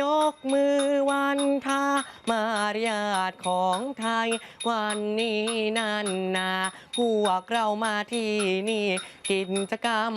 ยกมือวันทามารยาทของไทย วันนี้นันนาพวกเรามาที่นี่ กิจกรรม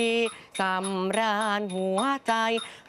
ดีๆสำราญหัวใจ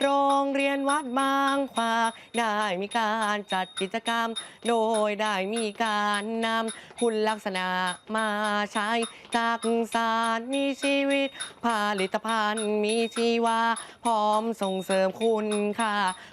โรงเรียนวัดบางขวากได้มีการจัดกิจกรรม โดยได้มีการนำคุณลักษณะมาใช้จากสารมีชีวิต ผลิตภัณฑ์มีชีวา พร้อมส่งเสริมคุณค่า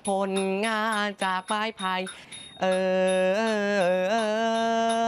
ผลงานจากไม้ไผ่เอ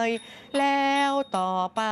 อแล้วต่อไป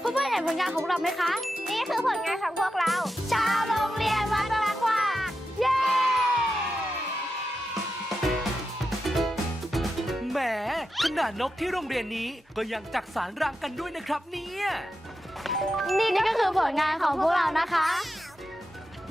เพื่อนๆเห็นผลงานของเราไหมคะ นี่คือผลงานของพวกเรา ชาวโรงเรียนวัดบางขวาเย้แหมขนาดนกที่โรงเรียนนี้ก็ยังจักสารรังกันด้วยนะครับเนี่ย นี่ก็คือผลงานของพวกเรานะคะ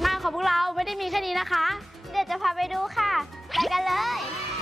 งานของพวกเราไม่ได้มีแค่นี้นะคะ เดี๋ยวจะพาไปดูค่ะ ไปกันเลย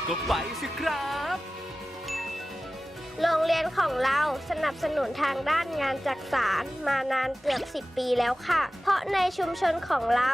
ก็ไปสิครับ โรงเรียนของเราสนับสนุนทางด้านงานจักสารมานานเกือบ 10 ปีแล้วค่ะ เพราะในชุมชนของเรา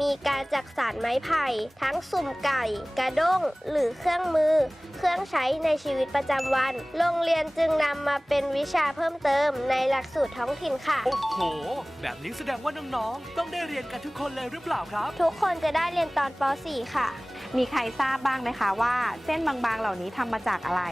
มีการจักสารไม้ไผ่ทั้งสุ่มไก่ กระด้ง หรือเครื่องมือ เครื่องใช้ในชีวิตประจำวัน โรงเรียนจึงนำมาเป็นวิชาเพิ่มเติมในหลักสูตรท้องถิ่นค่ะ โอ้โห แบบนี้แสดงว่าน้องๆ ต้องได้เรียนกันทุกคนเลยหรือเปล่าครับ ทุกคนจะได้เรียนตอนป .4 ค่ะ มีใครทราบบ้างไหมคะว่า เส้นบางๆ เหล่านี้ทำมาจากอะไร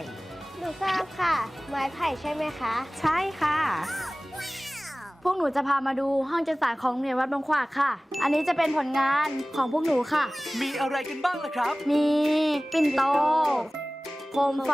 หนูทราบค่ะ ไม้ไผ่ใช่ไหมคะ ใช่ค่ะ พวกหนูจะพามาดูห้องจัดสรรของโรงเรียนวัดบางขวากค่ะ อันนี้จะเป็นผลงานของพวกหนูค่ะ มีอะไรกันบ้างล่ะครับ มีปิ่นโต โคมไฟ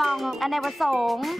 กล่องอเนกประสงค์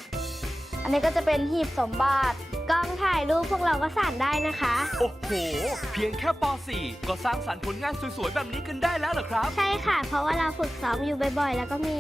อันนี้ก็จะเป็นหีบสมบัติ กล้องถ่ายรูปพวกเราก็สั่นได้นะคะ โอ้โห เพียงแค่ป .4 ก็สร้างสรรค์ผลงานสวยๆ แบบนี้กันได้แล้วเหรอครับ ใช่ค่ะ เพราะว่าเราฝึกซ้อมอยู่บ่อยๆ แล้วก็มี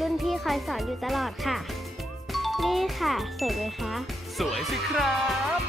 รุ่นพี่คอยสอนอยู่ตลอดค่ะ นี่ค่ะสวยไหมคะ สวยสิครับ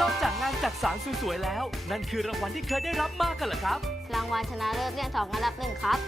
นอกจากงานจักสารสวยๆ แล้ว นั่นคือรางวัลที่เคยได้รับมากกันเหรอครับ รางวัลชนะเลิศเรียนสองอันดับหนึ่งครับ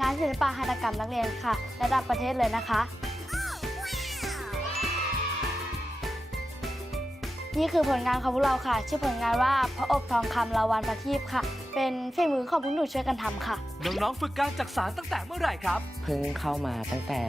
งานศิลปะหัตถกรรมนักเรียนค่ะ ระดับประเทศเลยนะคะ นี่คือผลงานของพวกเราค่ะ ชื่อผลงานว่าพระอบทองคำลาวันประทีปค่ะ เป็นฝีมือของพวกหนูช่วยกันทำค่ะ น้องๆฝึกการจักสารตั้งแต่เมื่อไหร่ครับ เพิ่งเข้ามาตั้งแต่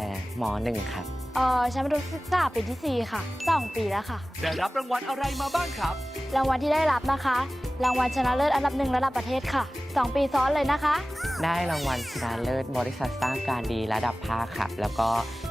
มหนึ่งครับ เอ่อชั้นประถมศึกษาปีที่ 4 ค่ะสองปีแล้วค่ะ ได้รับรางวัลอะไรมาบ้างครับ รางวัลที่ได้รับนะคะ รางวัลชนะเลิศอันดับหนึ่งระดับประเทศค่ะสองปีซ้อนเลยนะคะ ได้รางวัลชนะเลิศบริษัทสร้างการดีระดับภาคครับแล้วก็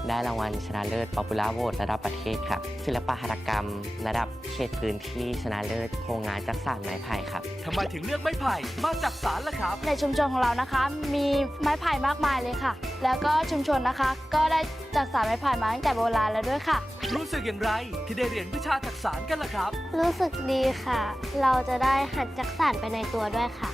ได้รางวัลชนะเลิศป๊อปปูล่าโหวตระดับประเทศครับศิลปะหัตถกรรม ระดับ เขตพื้นที่ชนะเลิศโครงงานจักสานไม้ไผ่ครับ ทำไมถึงเลือกไม้ไผ่มาจักสารล่ะครับ ในชุมชนของเรานะคะ มีไม้ไผ่มากมายเลยค่ะ แล้วก็ชุมชนนะคะ ก็ได้จัดสรรไม้ไผ่มาตั้งแต่โบราณแล้วด้วยค่ะ รู้สึกอย่างไรที่ได้เรียนวิชาจักสารกันล่ะครับ รู้สึกดีค่ะ เราจะได้หัดจักสานไปในตัวด้วยค่ะ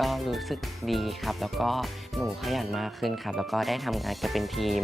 ก็รู้สึกดีครับ แล้วก็หนูขยันมากขึ้นครับ แล้วก็ได้ทำงานกันเป็นทีม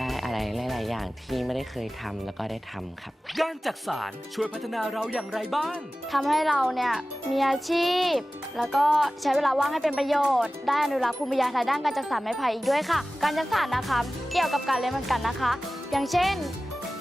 ได้อะไรหลายๆอย่างที่ไม่ได้เคยทำแล้วก็ได้ทำครับการจักสารช่วยพัฒนาเราอย่างไรบ้าง ทำให้เราเนี่ยมีอาชีพ แล้วก็ใช้เวลาว่างให้เป็นประโยชน์ ได้อนุรักษ์ภูมิปัญญาทางด้านการจักสานไม้ไผ่อีกด้วยค่ะ การจักสานนะคะ เกี่ยวกับการเรียนเหมือนกันนะคะ อย่างเช่น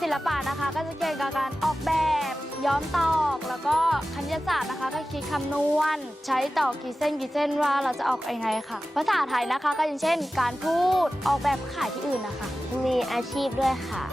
ศิลปะนะคะ ก็จะเกี่ยวกับการออกแบบย้อมตอก แล้วก็คณิตศาสตร์นะคะก็คิดคำนวณ ใช้ตอกกี่เส้นกี่เส้นว่าเราจะออกยังไงค่ะ ภาษาไทยนะคะก็อย่างเช่น การพูดออกแบบขายที่อื่นนะคะ มีอาชีพด้วยค่ะ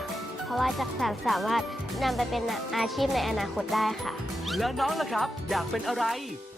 เพราะว่าจักสานสามารถนำไปเป็นอาชีพในอนาคตได้ค่ะ แล้วน้องล่ะครับ อยากเป็นอะไร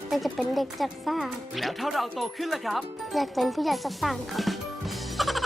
แต่จะเป็นเด็กจักสานแล้วถ้าเราโตขึ้นล่ะครับ อยากเป็นผู้ใหญ่จักสานค่ะ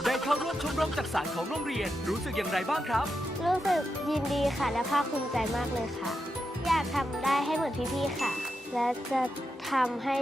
ได้เข้าร่วม ชมรมจักสารของโรงเรียนรู้สึกอย่างไรบ้างครับ รู้สึกยินดีค่ะ และภาคภูมิใจมากเลยค่ะ อยากทำได้ให้เหมือนพี่ๆค่ะ และจะทำให้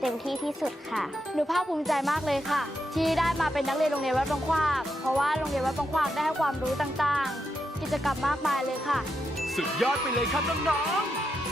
เต็มที่ที่สุดค่ะ หนูภาคภูมิใจมากเลยค่ะ ที่ได้มาเป็นนักเรียนโรงเรียนวัดบางขวากเพราะว่าโรงเรียนวัดบางขวากได้ให้ความรู้ต่างๆ กิจกรรมมากมายเลยค่ะ สุดยอดไปเลยครับน้อง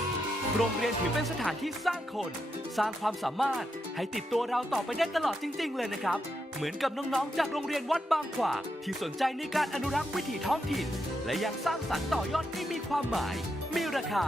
ๆ โรงเรียนถือเป็นสถานที่สร้างคน สร้างความสามารถให้ติดตัวเราต่อไปได้ตลอดจริง ๆ เลยนะครับ เหมือนกับน้องๆ จากโรงเรียนวัดบางขวากที่สนใจในการอนุรักษ์วิถีท้องถิ่น และยังสร้างสรรค์ต่อยอดให้มีความหมาย มีราคา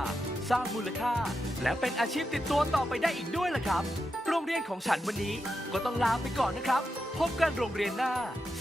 สร้างมูลค่า และเป็นอาชีพติดตัวต่อไปได้อีกด้วยล่ะครับ โรงเรียนของฉันวันนี้ก็ต้องลาไปก่อนนะครับ พบกันโรงเรียนหน้า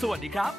สวัสดีครับ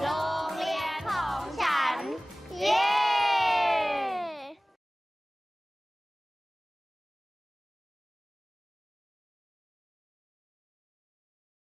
โรงเรียนของฉัน